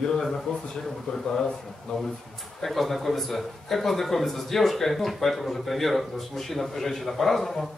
Первое знакомство с человеком, который понравился на улице. Как познакомиться? Как познакомиться с девушкой? Ну, по этому же примеру, потому что мужчина и женщина по-разному.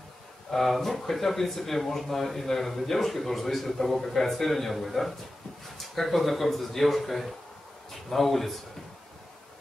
А, ну, хотя, в принципе, можно и, наверное, для девушки тоже, зависит от того, какая цель у нее будет, да? Как познакомиться с девушкой на улице?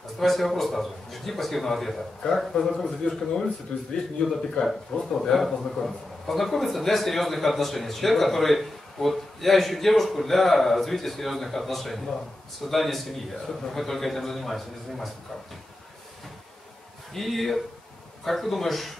Задавай себе вопрос сразу, не жди пассивного ответа. Как познакомиться с девушкой на улице, то есть речь не идет о пикапе, просто вот Да. познакомиться. Познакомиться для серьезных отношений. С человеком, который, вот, я ищу девушку для развития серьезных отношений. Да. Создание семьи. Правильно. Мы только этим занимаемся, не занимаемся никак. И как ты думаешь,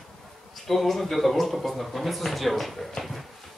что нужно для того, чтобы познакомиться с девушкой?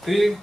Ты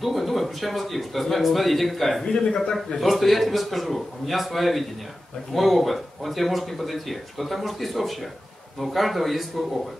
думай, думай, включай мозги. Потому что, смотри, смотри, какая. Видели контакт? То, что я тебе скажу, у меня свое видение, Окей. мой опыт, он тебе может не подойти. Что-то может есть общее, но у каждого есть свой опыт.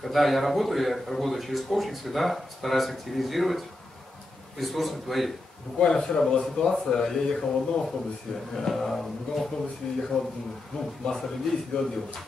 Когда я работаю, я работаю через коучинг, всегда стараюсь активизировать ресурсы твои. Буквально вчера была ситуация, я ехал в одном автобусе, э, в другом автобусе ехала ну, масса людей сидела девушка.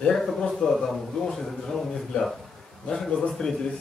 Я как-то просто там вдумавшись задержал мне взгляд. Наши глаза встретились,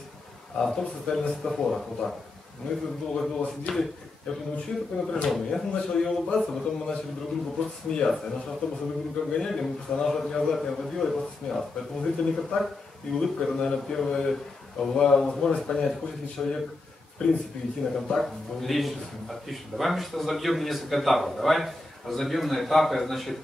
а автобусы стояли на светофорах, вот так. Мы тут долго-долго сидели, я думаю, что я такой напряженный? Я начал ей улыбаться, потом мы начали друг другу просто смеяться. И наши автобусы друг друга обгоняли, мы просто, она уже от меня взгляд не отводила и просто смеялась. Поэтому зрительный контакт и улыбка, это, наверное, первая возможность понять, хочет ли человек в принципе идти на контакт. Отлично, отлично. Давай мы сейчас разобьем на несколько этапов. Давай разобьем на этапы, значит,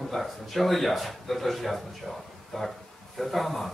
вот так, сначала я, это же я сначала. Так, это она,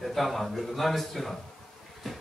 это она, между нами стена.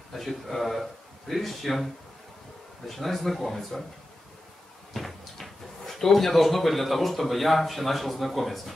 Значит, э, прежде чем начинать знакомиться, что у меня должно быть для того, чтобы я вообще начал знакомиться?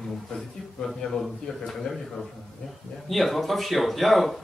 Ну, позитив, от меня должна идти какая-то энергия хорошая. Нет? Нет? Нет, вот вообще, вот я вот,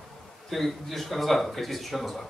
ты немножко назад, откатись еще назад.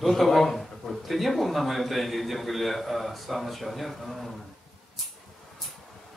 До того, Желание какое-то. Ты не был на моем тренинге, где мы говорили э, с самого начала, нет? М.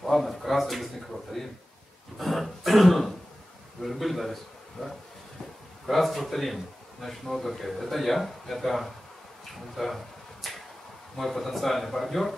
Ладно, вкратце быстренько повторим. Вы же были, да, Лиз? Да? Вкратце повторим. Значит, ну вот окей. Это я, это, это мой потенциальный партнер.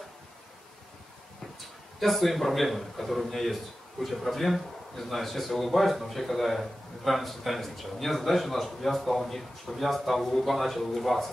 Я со своими проблемами, которые у меня есть. Куча проблем. Не знаю, сейчас я улыбаюсь, но вообще, когда я нейтральном состоянии сначала. Мне задача была, чтобы я стал, не, чтобы я стал улыба, начал улыбаться.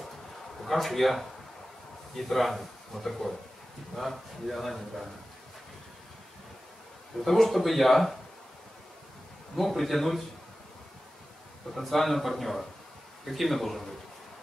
Пока что я нейтральный. Вот такой. Да? И она нейтральная. Для того, чтобы я мог притянуть потенциального партнера, каким я должен быть?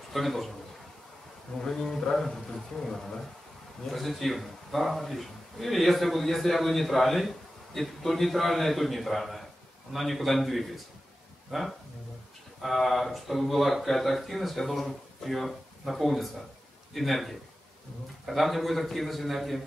Что мне должен быть? Ну, уже не нейтрально, это позитивно, наверное, да? Нет? Позитивный. Да, отлично. Или если, если я буду нейтральный, и тут нейтральная, и тут нейтральная. Она никуда не двигается. Да? А чтобы была какая-то активность, я должен ее наполниться энергией. Когда у меня будет активность энергии?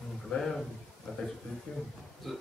Ну, Когда я, опять же, позитивный.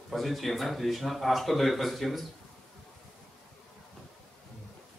Позитивно, отлично. А что дает позитивность?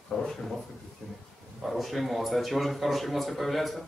Хорошие эмоции позитивные. Хорошие эмоции. От чего же хорошие эмоции появляются?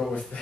Удовольствие.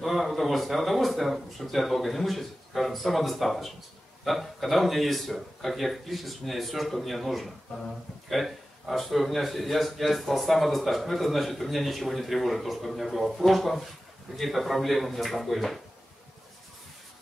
Ну, а удовольствие. А удовольствие, чтобы тебя долго не мучить, скажем, самодостаточность. Да? Когда у меня есть все, как я личность, у меня есть все, что мне нужно. Ага. Окей? А что у меня все- я, я стал самодостаточным. Это значит, у меня ничего не тревожит то, что у меня было в прошлом, какие-то проблемы у меня там были,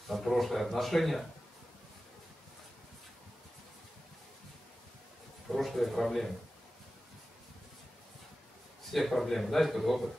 там прошлые отношения, прошлые проблемы. Все проблемы, знаете, какой опыт?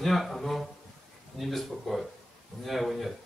Меня оно не беспокоит. У меня его нет.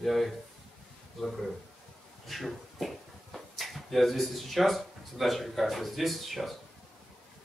Я их закрыл. Решил. Я здесь и сейчас. Задача какая-то здесь и сейчас.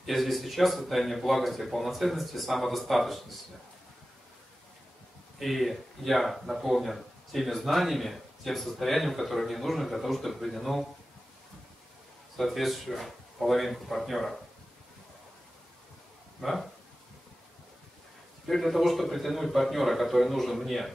Я здесь и сейчас в состоянии благости, полноценности, самодостаточности. И я наполнен теми знаниями, тем состоянием, которое мне нужно для того, чтобы притянул соответствующую половинку партнера. Да? Теперь для того, чтобы притянуть партнера, который нужен мне,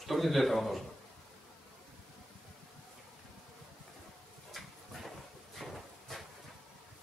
что мне для этого нужно?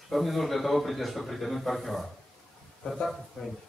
Что мне нужно для того, чтобы притянуть партнера? Контакт установить.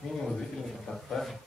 Минимум зрительный контакт, правильно?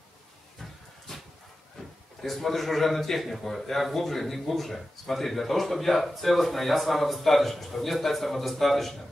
Ты смотришь уже на технику, я глубже, не глубже. Смотри, для того, чтобы я целостный, я самодостаточный, чтобы мне стать самодостаточным.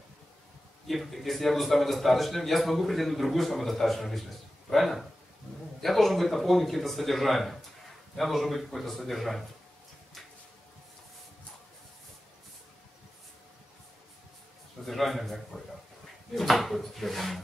И если я буду самодостаточным, я смогу притянуть другую самодостаточную личность. Правильно? Я должен быть наполнен каким-то содержанием. Я должен быть какое-то содержание. Содержание для какое-то. И вот какое-то требование.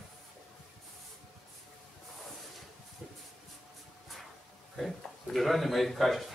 Okay. Содержание моих качеств,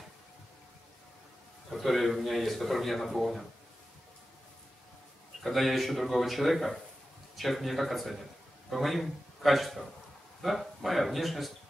которые у меня есть, которые меня наполнен. Когда я ищу другого человека, человек меня как оценит? По моим качествам. Да? Моя внешность,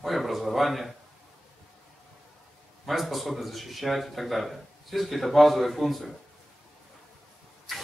мое образование, моя способность защищать и так далее. Здесь какие-то базовые функции.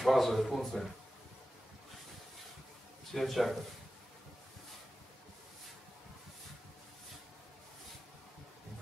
Базовые функции. Семь чакр.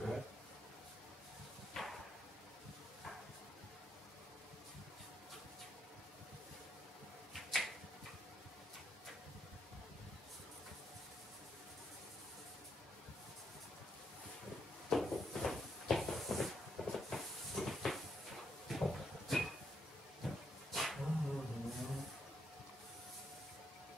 Okay.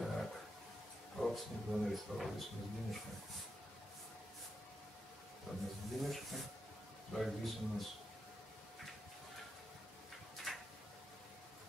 Так, собственно, два нарисовали здесь у нас денежка. Так, здесь у нас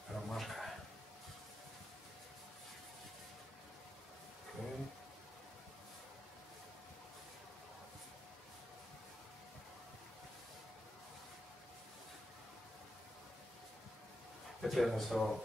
ромашка. Окей. Это я нарисовал.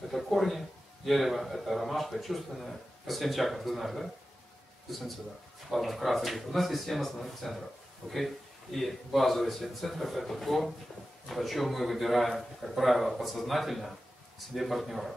Это корни дерева, это ромашка чувственная. По семь чакр, ты знаешь, да? Ты сын да? Ладно, вкратце. У нас есть семь основных центров. Окей? И базовые семь центров это то, по чем мы выбираем, как правило, подсознательно себе партнера.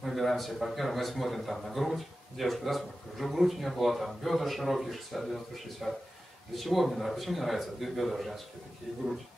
Мы выбираем себе партнера, мы смотрим там на грудь. Девушка, да, смотрит, уже грудь у нее была, там бедра широкие, 60, 90, 60. Для чего мне нравится? Почему мне нравятся бедра женские такие, грудь?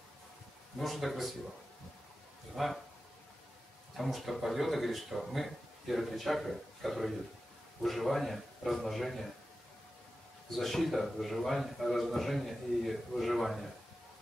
Потому что это красиво. Знаю. Потому что Пальода говорит, что мы первые три чакры, которые идут, выживание, размножение, защита, выживание, размножение и выживание.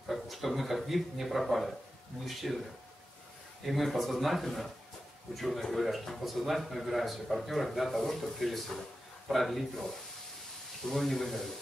Как, чтобы мы как вид не пропали, не исчезли. И мы подсознательно, ученые говорят, что мы подсознательно выбираем себе партнера для того, чтобы прежде всего продлить род, чтобы мы не вымерли.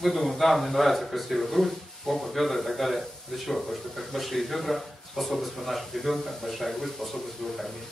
Мы думаем, да, мне нравится красивая грудь, попа, бедра и так далее. Для чего? Потому что как большие бедра, способность вынашивать ребенка, большая грудь, способность его кормить.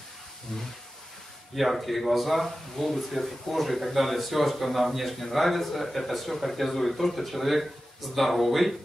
Яркие глаза, губы, цвет кожи и так далее. Все, что нам внешне нравится, это все характеризует то, что человек здоровый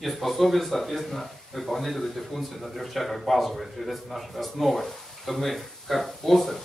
и способен, соответственно, выполнять эти функции на трех чакрах базовые, это является нашей основой, чтобы мы, как особь,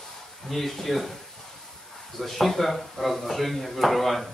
не исчезли. Защита, размножение, выживание.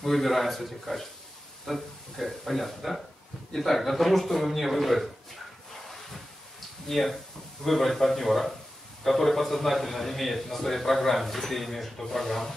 Мы выбираем с этих качеств. Да? Okay, понятно, да? Итак, для того, чтобы мне выбрать, не выбрать партнера, который подсознательно имеет на своей программе, если ты имеешь эту программу,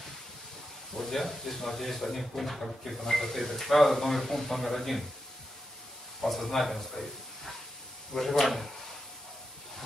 вот я, здесь у нас есть один пункт, какие-то на стоит, правило, номер пункт номер один, подсознательно стоит. Выживание.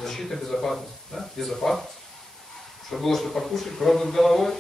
Защита, безопасность. Да? Безопасность. Чтобы было что покушать, кровь над головой,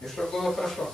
и чтобы было хорошо.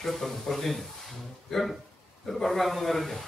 Чувство наслаждения. Верно? Это программа номер один.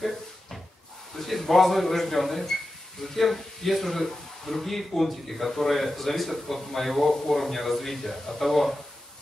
То есть есть базовые врожденные. Затем есть уже другие пунктики, которые зависят от моего уровня развития, от того,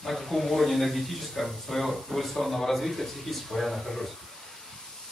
на каком уровне энергетическом своего эволюционного развития психического я нахожусь.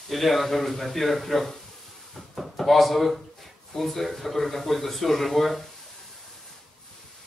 Или я нахожусь на первых трех базовых функциях, в которых находится все живое,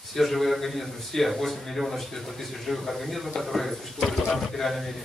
все живые организмы, все 8 миллионов 400 тысяч живых организмов, которые существуют в материальном мире,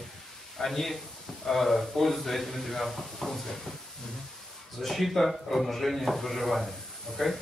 они э, пользуются этими двумя функциями. Защита, размножение, выживание. Okay?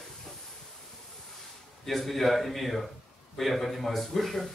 Если я имею, я поднимаюсь выше,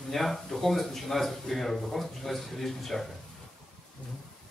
у меня духовность начинается, к примеру, духовность начинается с сердечной чакры.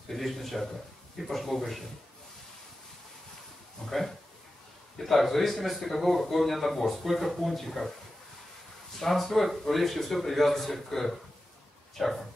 Сердечная чакра. И пошло выше. Okay? Итак, в зависимости какого, какой у меня набор, сколько пунктиков, сам свой, легче все привязывается к чакрам.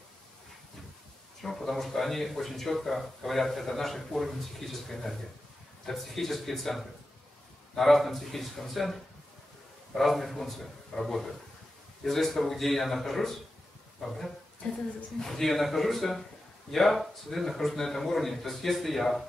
Почему? Потому что они очень четко говорят, это наши уровни психической энергии. Это психические центры. На разном психическом центре разные функции работают. Из-за того, где я нахожусь, понятно? где я нахожусь, я, соответственно, нахожусь на этом уровне. То есть, если я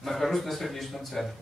нахожусь на сердечном центре,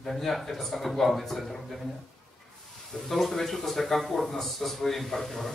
для меня это самый главный центр для меня. Для того, чтобы я чувствовал себя комфортно со своим партнером,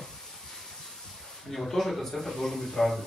у него тоже этот центр должен быть развит.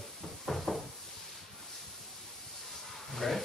Okay?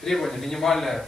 требование минимальное,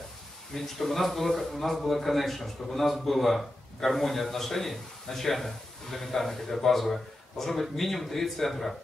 ми- чтобы у нас было, у нас было connection, чтобы у нас была гармония отношений, начальная, фундаментальная, хотя базовая, должно быть минимум три центра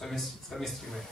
совмес- совместимые.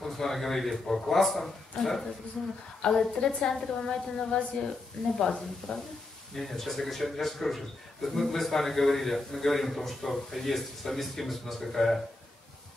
Вот с вами говорили по классам, А, да? так, зрозуміло. Але три центри ви маєте на увазі не базові, правда? Нет, нет, сейчас я, сейчас, я скажу сейчас. То есть мы, мы с вами говорили, мы говорим о том, что есть совместимость у нас какая.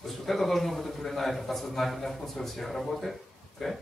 То есть вот это должно быть определена, это подсознательная функция у всех работает. окей?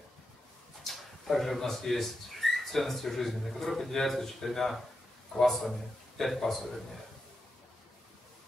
Также у нас есть ценности жизненные, которые определяются четырьмя классами, пять классов вернее.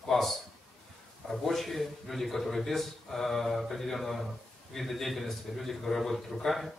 Класс рабочие, люди, которые без э, определенного вида деятельности, люди, которые работают руками,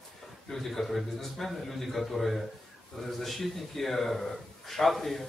люди, которые бизнесмены, люди, которые э, защитники, э, кшатрии,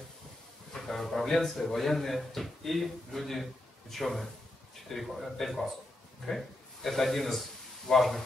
это управленцы, военные и люди ученые. Четыре, кла- э, пять классов. окей? Это один из важных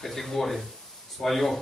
категорий, слоев,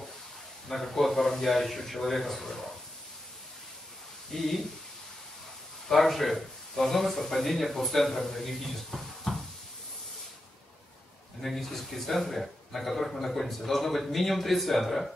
на котором я ищу человека своего. И также должно быть совпадение по центрам энергетическим. Энергетические центры, на которых мы находимся, должно быть минимум три центра.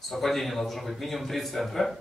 Совпадение должно быть минимум три центра,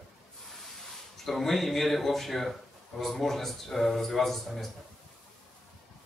чтобы мы имели общую возможность э, развиваться совместно.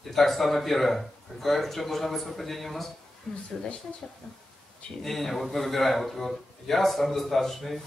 Итак, самое первое. Какое, что должно быть совпадение у нас? Сердечна чакра? Чи Не-не-не, вот мы выбираем, вот, вот я самодостаточный,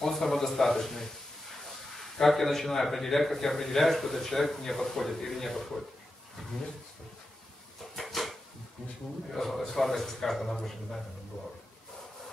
он самодостаточный. Как я начинаю определять, как я определяю, что этот человек мне подходит или не подходит. Не Слабость из карты на выше, да, там была.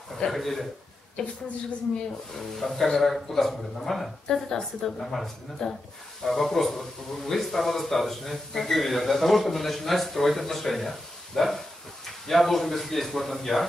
Там приходили, Я просто не розумію. е, там камера куда смотрит, нормально? Та-та-та, все добре. Нормально себе, да? Так. А, Вопрос, вот вы самодостаточны, как говорили, для того, чтобы начинать строить отношения, да? Я должен быть здесь, вот он я,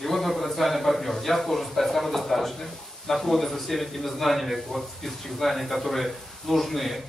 и вот мой потенциальный партнер. Я должен стать самодостаточным, находиться со всеми теми знаниями, вот списочек знаний, которые нужны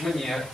мне.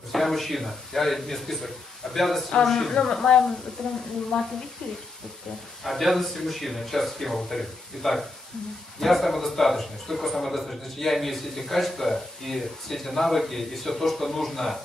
То есть я мужчина, я мне список обязанностей А, мужчины. ну, ми маємо отрим- мати відповідь. Тобто, Обязанности мужчины. Сейчас схема повторю. Итак, Мгм. я самодостаточный. Что такое самодостаточный? Значит, я имею все эти качества и все эти навыки и все то, что нужно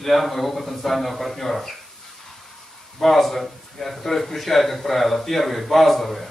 для моего потенциального партнера. База, э, которая включает, как правило, первые базовые,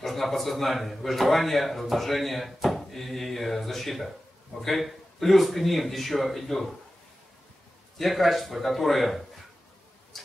то, что на подсознании, выживание, размножение и э, защита. Окей? Плюс к ним еще идет те качества, которые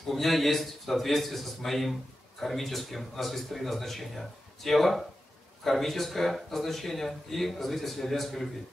у меня есть в соответствии со моим кармическим, у нас есть три назначения. Тело, кармическое назначение и развитие вселенской любви.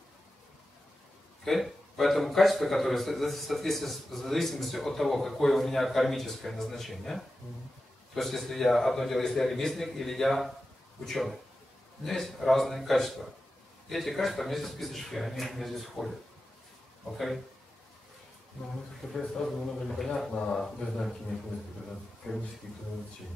Окей? Поэтому качество, которое в с зависимости от того, какое у меня кармическое назначение, то есть если я одно дело, если я ремесленник или я ученый, у меня есть разные качества. Эти качества у меня здесь они у меня здесь входят. Окей? Ну, как-то сразу немного непонятно, откуда знаем, какие механизмы, когда кармические предназначения.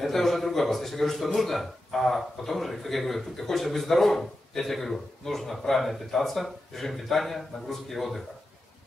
Это уже другой вопрос. Если говорю, что нужно, а потом уже, как я говорю, ты хочешь быть здоровым, я тебе говорю, нужно правильно питаться, режим питания, нагрузки и отдыха.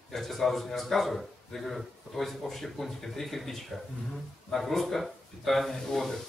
Я тебе сразу же не рассказываю, я говорю, вот эти общие пунктики, три кирпичика. Мгм. Нагрузка, питание и отдых.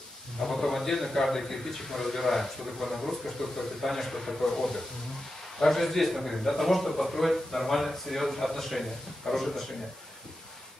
А потом отдельно каждый кирпичик мы разбираем, что такое нагрузка, что такое питание, что такое отдых. Мгм. Также здесь мы говорим, для того, чтобы построить нормальные, серьезные отношения, хорошие отношения.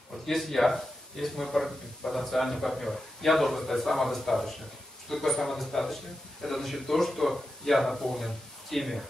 Вот есть я, есть мой пар- потенциальный партнер. Я должен стать самодостаточным. Что такое самодостаточным? Это значит то, что я наполнен теми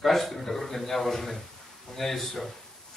качествами, которые для меня важны. У меня есть все,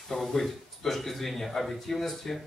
чтобы быть с точки зрения объективности,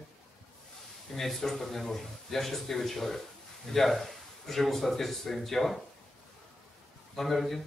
иметь все, что мне нужно. Я счастливый человек. Я живу в соответствии со своим телом, номер один.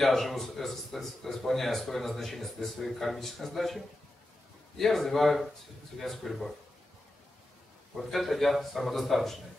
Я живу, э, исполняя свое назначение, свои- свои кармические задачи. Я развиваю вселенскую любовь. Вот это я самодостаточный.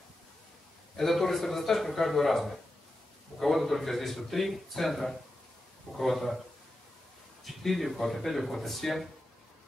Это тоже самодостаточный, у каждого разный. У кого-то только здесь вот три центра, у кого-то четыре, у кого-то пять, у кого-то семь.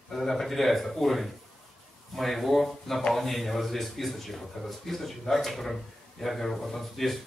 Это определяется уровень моего наполнения. Вот здесь списочек, вот этот списочек, да, которым я говорю, вот он здесь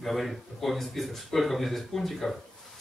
говорит, какой мне список, сколько мне здесь пунктиков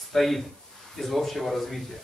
стоит из общего развития.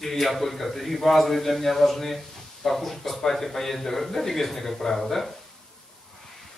Или я только три базовые для меня важны, покушать, поспать и поесть, для ремесленника, как правило, да?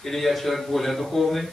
Или я человек более духовный,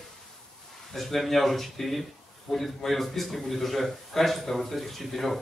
значит для меня уже четыре, будет в моем списке будет уже качество вот этих четырех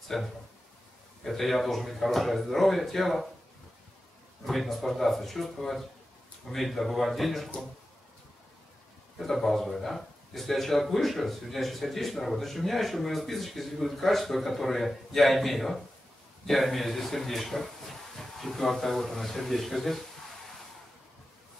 центров. Это я должен иметь хорошее здоровье, тело, уметь наслаждаться, чувствовать, уметь добывать денежку. Это базовое, да? Если я человек выше, если у меня еще сердечная работа, значит у меня еще в моем списочке будут качества, которые я имею. Я имею здесь сердечко. Четвертое, вот оно, сердечко здесь.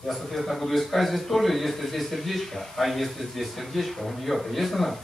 Я, соответственно, буду искать здесь тоже, если здесь сердечко, а если здесь сердечко, у нее-то есть она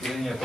или нет?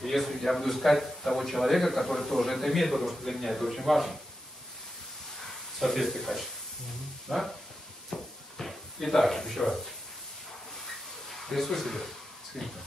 И если я буду искать того человека, который тоже это имеет, потому что для меня это очень важно. Соответствие качеств. Да? Итак, еще раз. Рисуй себе скрипку.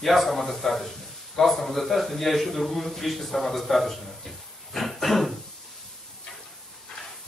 Я самодостаточный. Стал самодостаточным, я ищу другую личность самодостаточную.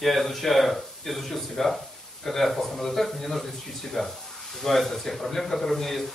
Я изучаю, изучил себя. Когда я стал самодостаточным, мне нужно изучить себя. Избавиться от всех проблем, которые у меня есть.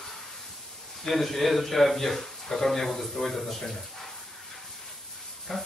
Следующее, я изучаю объект, с которым я буду строить отношения. Как?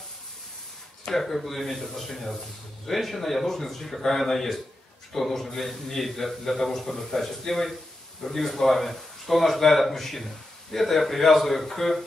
Если я буду иметь отношения с женщиной, я должен изучить, какая она есть. Что нужно для ей для, для того, чтобы стать счастливой. Другими словами, что он ожидает от мужчины. И это я привязываю к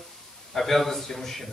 обязанности мужчины.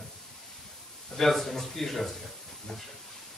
Обязанности мужские и женские.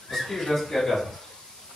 Мужские и женские обязанности.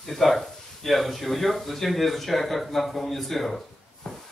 Итак, я изучил ее, затем я изучаю, как нам коммуницировать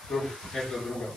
друг между другом.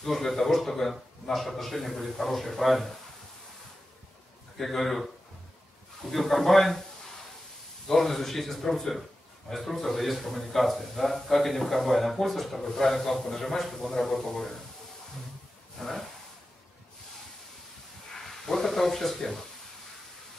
Что для того, чтобы наши отношения были хорошие, правильные. Как я говорю, купил комбайн, должен изучить инструкцию. А инструкция есть коммуникация. Да? Как этим комбайном пользоваться, чтобы правильно кнопку нажимать, чтобы он работал вовремя. Да? Вот это общая схема.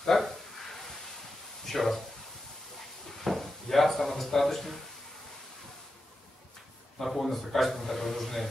Так? Еще раз. Я самодостаточный, наполнился качествами, которые нужны,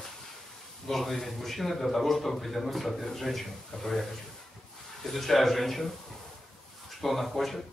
должен иметь мужчина для того, чтобы притянуть женщину, которую я хочу. Изучаю женщину, что она хочет,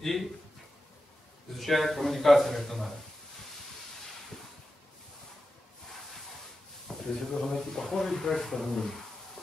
и изучая коммуникацию между нами. То есть я должен найти похожие качества в ней,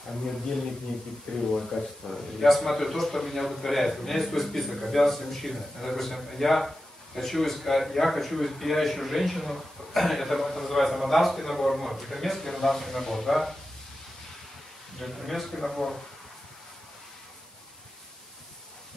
а не отдельные к ней кривое качество. Я смотрю то, что меня удовлетворяет. У меня есть свой список обязанностей мужчины. Допустим, я хочу искать, я хочу, я ищу женщину, это, это называется мадамский набор, ну, джентльменский мадамский набор, да? Джентльменский набор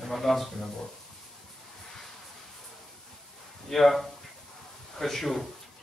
и мадамский набор. Я хочу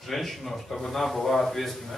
женщину, чтобы она была ответственной,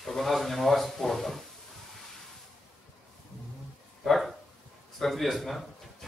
чтобы она занималась спортом. Так? Соответственно,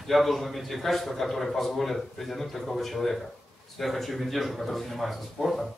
я должен иметь те качества, которые позволят притянуть такого человека. Если я хочу иметь девушку, которая занимается спортом,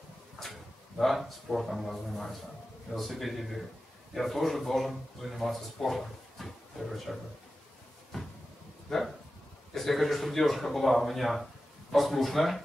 да, спортом она занимается, велосипеде бегает, я тоже должен заниматься спортом. Первый шаг. Да? Если я хочу, чтобы девушка была у меня послушная,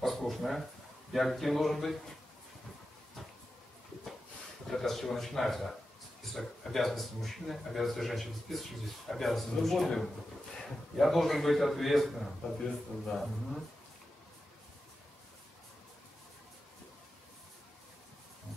послушная, я каким должен быть? Вот это с чего начинается список обязанностей мужчины, обязанности женщины, список здесь, обязанности мужчины. Я должен быть ответственным. Ответственным, да. Угу.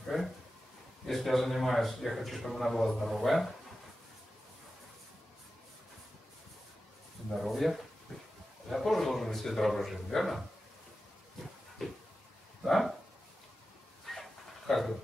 Okay. Если я занимаюсь, я хочу, чтобы она была здоровая. Здоровье. Я тоже должен вести здоровую жизнь, верно? Да? Как вы?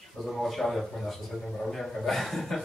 Что замолчал, я понял, что с этим проблемка, да?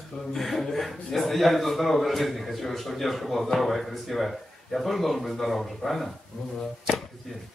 Если я веду здоровую жизнь, хочу, чтобы девушка была здоровая и красивая, я тоже должен быть здоровым же, правильно? Ну да.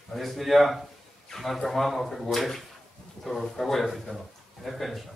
А если я наркоман, алкоголик, то в кого я притяну? Нет, конечно.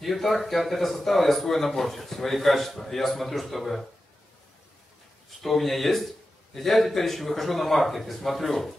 И так, это составил я свой наборчик, свои качества. И я смотрю, чтобы что у меня есть. И я теперь еще выхожу на маркет и смотрю,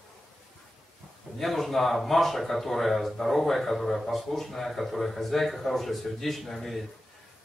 мне нужна Маша, которая здоровая, которая послушная, которая хозяйка хорошая, сердечная, умеет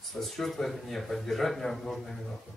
сочувствовать мне, поддержать меня в нужную минуту.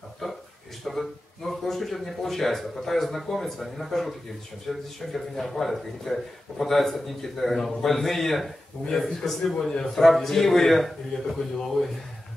А то, и чтобы, ну, получить это не получается. Пытаюсь знакомиться, не нахожу таких девчонок. Все девчонки от меня валят, какие-то попадаются одни какие-то да, больные, у меня фишка требования, строптивые, или я такой деловой.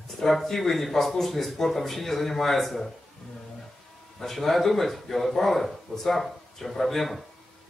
Строптивые, непослушные, спортом вообще не занимаются. Начинаю думать, елы-палы, WhatsApp, в чем проблема?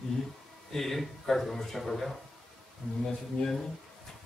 И? И? Как ты думаешь, в чем проблема? Значит, не они,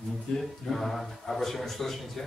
не те люди. А, а почему? Что значит не те?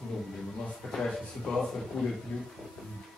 Ну, блин, у нас такая же ситуация, курят, пьют.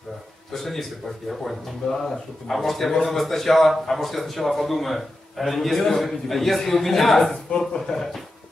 Да. То есть они все плохие, я понял. Да, что А может я подумаю сначала, а может я сначала подумаю, а если, а если у меня,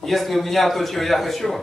Если у меня то, чего я хочу,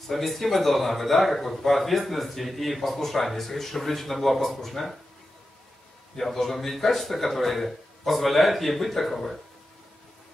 совместимость должна быть, да, как вот по ответственности и послушанию. Если хочу, чтобы женщина была послушная, я должен иметь качества, которые позволяют ей быть таковой.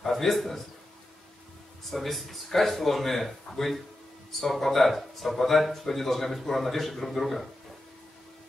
Ответственность. Совмест... Качества должны быть совпадать. Совпадать, что они должны быть уравновешивать друг друга.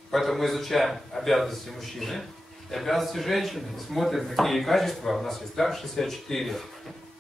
Поэтому мы изучаем обязанности мужчины и обязанности женщины. И смотрим, какие качества у нас есть. Да, 64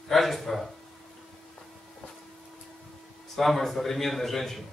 качества самой современной женщины.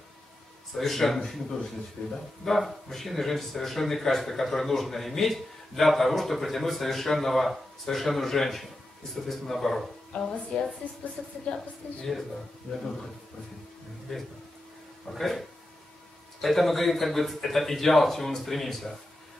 Совершенно. Мужчины тоже 64, да? Да, мужчины и женщины совершенные качества, которые нужно иметь для того, чтобы притянуть совершенного, совершенную женщину. И, соответственно, наоборот. А у вас цей список царя-пастыря? Есть, да. Я тоже хочу спросить. Есть. Окей? Это мы говорим, как бы, это идеал, к чему мы стремимся.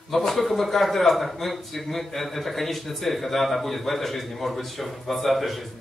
Но поскольку мы каждый раз, мы, мы, э, это конечная цель, когда она будет в этой жизни, может быть, еще в 20 жизни.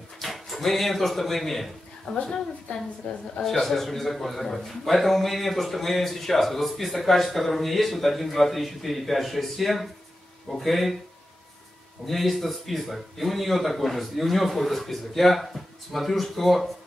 Мы имеем то, что мы имеем. А можна вам питання зразу? А Сейчас, я же не закончу, закончу. Поэтому мы имеем то, что мы имеем сейчас. Вот список качеств, которые у меня есть, вот 1, 2, 3, 4, 5, 6, 7, окей. У меня есть этот список. И у нее такой же, и у нее какой-то список. Я смотрю, что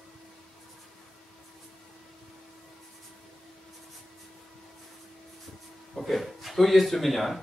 Окей. Что есть у меня?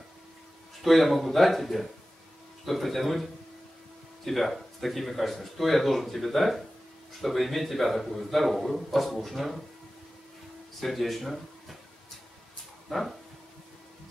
Что я могу дать тебе, чтобы притянуть тебя с такими качествами? Что я должен тебе дать, чтобы иметь тебя такую здоровую, послушную, сердечную? Да?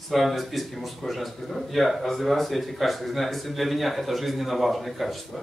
Сравнивая списки мужской и женской здоровья, я развиваю все эти качества. И знаю, если для меня это жизненно важные качества,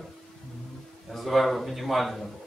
я называю его минимальный набор.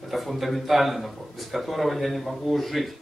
Это фундаментальный набор, без которого я не могу жить.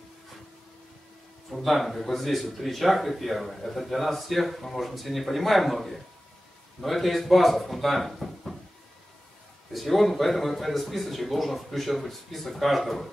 Фундамент, вот здесь вот три чакры первые, это для нас всех, мы, может быть, и не понимаем многие, но это есть база, фундамент. То есть его, поэтому этот списочек должен включен быть в список каждого.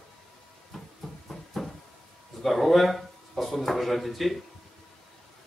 Здоровая, способность рожать детей,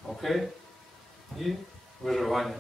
окей, и выживание.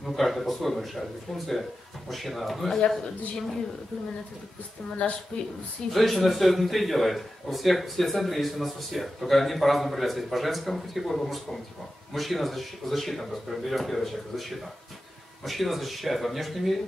Ну, каждый по-своему решает эти функции. Мужчина одной. А як до жінки примінити, допустимо, наш пи- свій Женщина все внутри делает. У всех, все центры есть у нас у всех. Только они по-разному проявляются. Есть по женскому типу, по мужскому типу. Мужчина защи- защита, то есть берем первого человека, защита. Мужчина защищает во внешнем мире.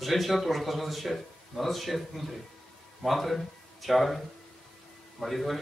Женщина тоже должна защищать. Но она защищает внутри. Мантрами, чарами, молитвами,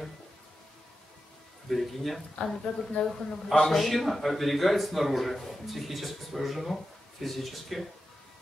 берегиня. А, наприклад, на рахунок А грошей. мужчина оберегает снаружи психически свою жену, физически,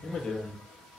И материально.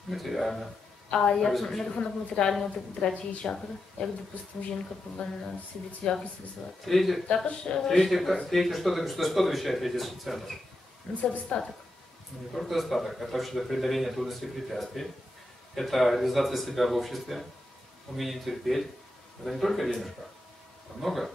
материально. А як Розумію. на рахунок матеріальної та- третьої чакри? Як, допустимо, жінка повинна собі цю якість розвивати? Третье, Також е, третье, гроші? третье что, что, что отвечает третий центр? Ну, Це достаток. Не только достаток, это вообще преодоление трудностей и препятствий. Это реализация себя в обществе, умение терпеть. Это не только денежка, а много.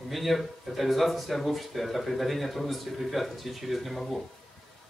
Умение, это реализация себя в обществе, это преодоление трудностей и препятствий через не могу.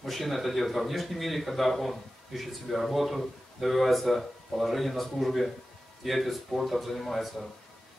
Мужчина это делает во внешнем мире, когда он ищет себе работу, добивается положения на службе, едет спортом, занимается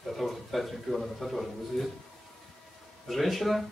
для того, чтобы стать чемпионом, это тоже вот здесь. Женщина,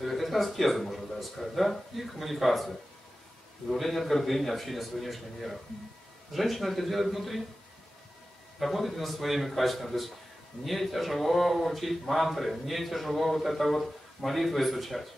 это аскеза, можно даже сказать, да, и коммуникация. Избавление от гордыни, общение с внешним миром. Женщина это делает внутри. Работает над своими качествами. То есть мне тяжело учить мантры, мне тяжело вот это вот молитву изучать.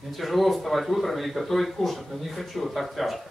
Мне тяжело вставать утром и готовить кушать, но не хочу, так тяжко.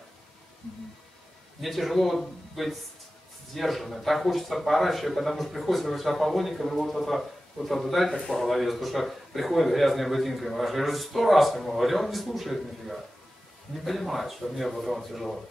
Мне тяжело быть сдержанным. Так хочется поорать, что когда муж приходит с Аполлоником, и вот это вот это дать так по голове, потому что приходит грязный ботинками. Я говорю, сто раз ему говорю, он не слушает нифига. Не понимает, что мне вот он тяжело.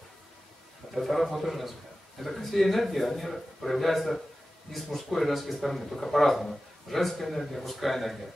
Это работа женская. Это все энергии, они проявляются и с мужской и женской стороны, только по-разному. Женская энергия, мужская энергия.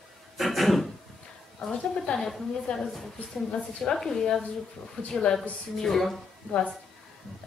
А можна питання? От мені зараз, допустимо, 20 років, і я вже б хотіла якусь сім'ю. Скільки? 20.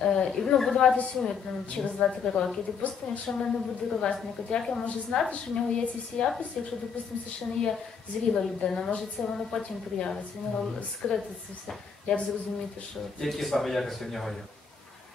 Е, і ну, будувати сім'ю там, через 2-3 роки. Допустимо, якщо в мене буде ровесник, от як я можу знати, що в нього є ці всі якості, якщо, допустимо, це ще не є зріла людина, може це воно потім проявиться, в нього скрити це все. Як зрозуміти, що Які саме якості в нього є?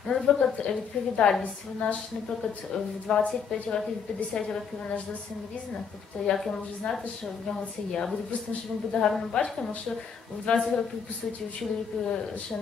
ну, наприклад, відповідальність, вона ж, наприклад, в 25 років, в 50 років вона ж зовсім різна. Тобто, як я можу знати, що в нього це є? Або допустимо, що він буде гарним батьком, якщо в 20 років, по суті, у чоловіка ще не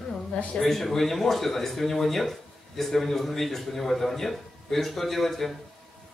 ну, на Вы, щастя. еще, вы не можете знать, если у него нет, если вы не увидите, что у него этого нет, вы что делаете?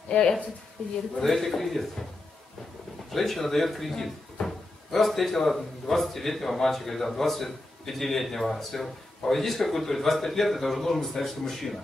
Я, я тут повірю. Вы даете кредит. Женщина дает кредит. Вы встретила 20-летнего мальчика или там 25-летнего. если поведись какую-то 25 лет, это уже должен быть настоящий мужчина.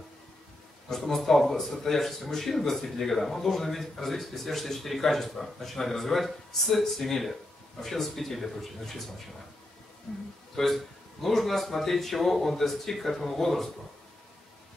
Но чтобы он стал состоявшимся мужчиной 25 годам, он должен иметь развить все 64 качества, начинать развивать с 7 лет. Вообще с 5 лет учить, учиться начинает. То есть нужно смотреть, чего он достиг к этому возрасту.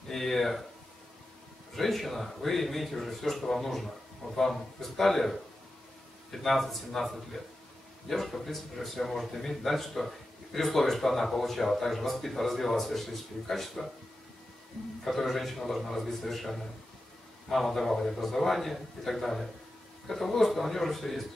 И женщина, вы имеете уже все, что вам нужно. Вот вам вы стали 15-17 лет. Девушка, в принципе, уже все может иметь. Дальше что? При условии, что она получала, также воспитывала, развивала все 64 качества, которые женщина должна развить совершенно. Мама давала ей образование и так далее. К этому возрасту у нее уже все есть.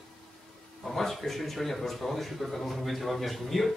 А мальчика еще ничего нет, потому что он еще только должен выйти во внешний мир,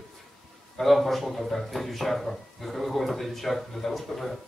когда он прошел только третью чакру, выходит третью чакру для того, чтобы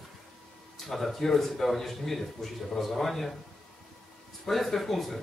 адаптировать себя во внешнем мире, получить образование, исполнять свои функции.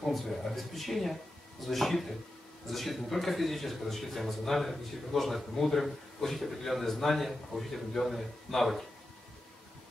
Функции обеспечения, защиты. Защита не только физическая, защита эмоциональная. Действительно, должен быть мудрым, получить определенные знания, получить определенные навыки.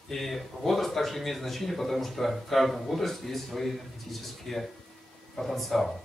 И возраст также имеет значение, потому что в каждом возрасте есть свои энергетические потенциалы.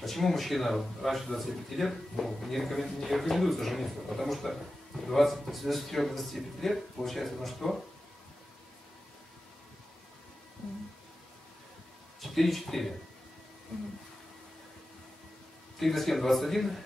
Почему мужчина раньше 25 лет ну, не, рекомен- не рекомендуется жениться? Потому что 20, с 23-25 лет получается на что? 4-4. 3 на 7, 21,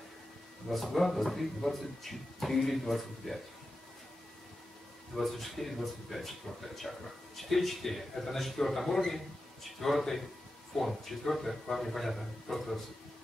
22, 23, 24, 25. 24, 25, четвертая чакра. 4-4. Это на четвертом уровне, четвертый фон. Четвертый, вам непонятно. Просто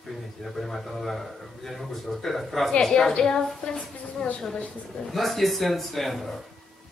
примите, я понимаю, это надо, я не могу сказать, это вкратце Я, я, я, в принципе, зрозуміла, що ви хочете сказати. У нас есть 7 центров.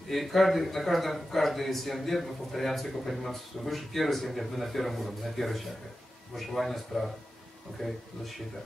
И каждый, на каждом, каждые 7 лет мы повторяем цикл подниматься выше. Первые 7 лет мы на первом уровне, на первой чакре. Вышивание страха. Окей, защита.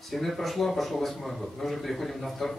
7 лет прошло, пошел восьмой год. Мы уже переходим на второй,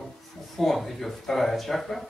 фон идет вторая чакра.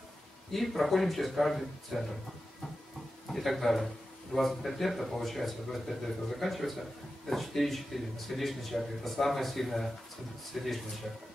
И проходим через каждый центр. И так далее. 25 лет, это получается, 25 лет это заканчивается. Это 4-4 на сердечной чакре. Это самая сильная сердечная чакра.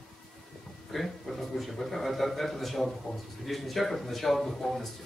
Окей? В этом случае это, это, это начало духовности. Сердечный чакра это начало духовности.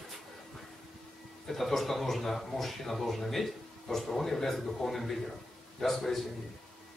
Это то, что нужно, мужчина должен иметь, то, что он является духовным лидером для своей семьи.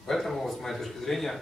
Поэтому, с моей точки зрения,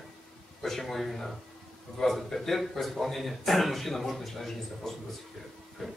почему именно в 25 лет по исполнению мужчина может начинать жениться после 20 лет.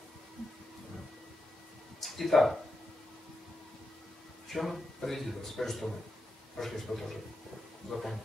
Итак, в чем приоритет? Скажи, что мы пошли, что тоже запомнили.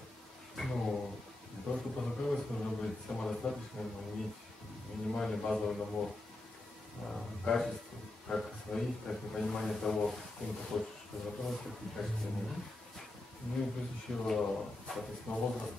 Ну, для того, чтобы познакомиться, нужно быть самодостаточным, иметь минимальный базовый набор а, качеств, как своих, так и понимание того, с кем ты хочешь познакомиться, какие качества иметь. Ну и плюс еще, соответственно, возраст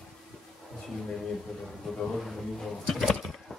сильно имеет благородие, минимум.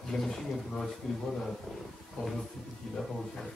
Для мужчины это 24 года, около 25, да, получается?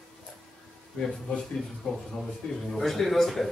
Ну, я 24 еще сказал, что за 24 женился. 24-25.